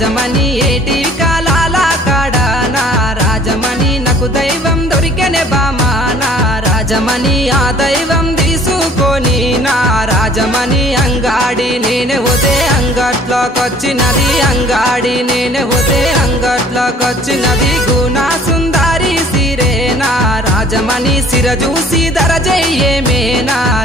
రాజమణి ఏటి కాలాల కాడానా? రాజమణి నాకు దైవం దొరికెనే బామా నా రాజమణి ఆ దైవం తీసుకొని నా రాజమణి అంగాడి నేనే ఒదే అంగట్లోకొచ్చినది. అంగాడి నేనే ఒదే అంగట్లోకొచ్చినది. గుణ సుందారి సిరేనా? రాజమణి సిర చూసి ధర చెయ్యేమే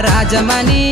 రాజమణి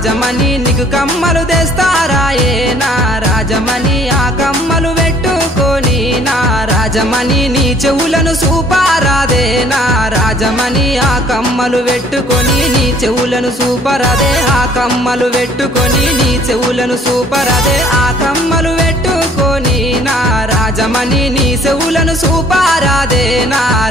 రాజమణి నీకు కమ్మలు తెస్తారాయే నా రాజమణి ఆ కమ్మలు పెట్టుకొని నా రాజమణి నీ చెవులను సూపారాదే నా రాజమణి ఆ కమ్మలు పెట్టుకొని నీ చెవులను సూపరదే ఆ కమ్మలు పెట్టుకొని నీ చెవులను సూపరదే ఆ కమ్మలు పెట్టుకొని నా రాజమణి నీ చెవులను సూపారాదే నా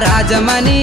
రాజమణి.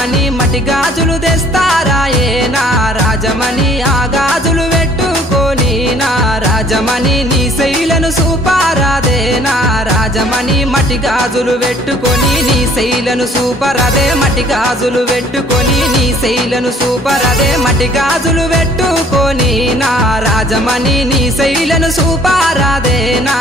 రాజమణి మటి గాజులు తెస్తారాయే నా రాజమణి ఆ గాజులు పెట్టుకొని నా రాజమణి నీ శైలను సూపారాదేనా రాజమణి మటి గాజులు పెట్టుకొని నీ శైలను సూపరదే మటి గాజులు పెట్టుకొని నీ శైలను సూపరదే మటి గాజులు పెట్టుకొని నా రాజమణి నీ శైలను సూపారాదేనా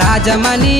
రాజమణి.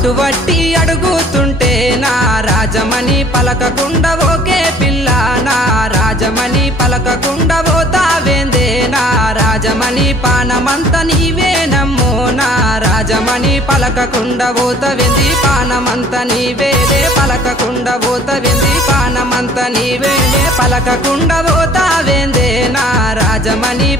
అగో పటువట్టి అడుగుతుంటే నా రాజమణి పలకకుండా ఓకే పిల్ల నా రాజమణి పలకకుండా పోతావేందే? నా రాజమణి పానమంత నీవేనమ్మో నా రాజమణి పలకకుండా పోతవేంది? పానమంత నీవేలే పలకకుండా పోతవేంది? పానమంత నీవేలే పలకకుండా పోతావేందే? నా రాజమణి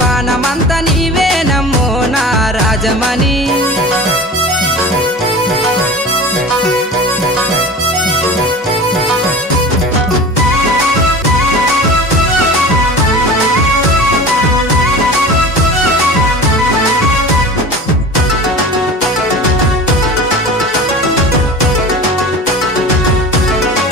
పానమంత నీవేనమ్మో నా రాజమణి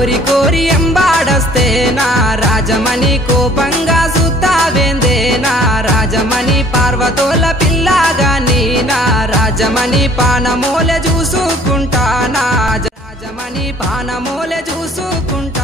కోరి కోరి ఎంబాడస్తేనా రాజమణి కోపంగా సుత్తావేందేనా రాజమణి పార్వతోల పిల్లగా నీనా? రాజమణి పానమూల చూసుకుంటానా రాజమణి పానమూల చూసుకుంటా.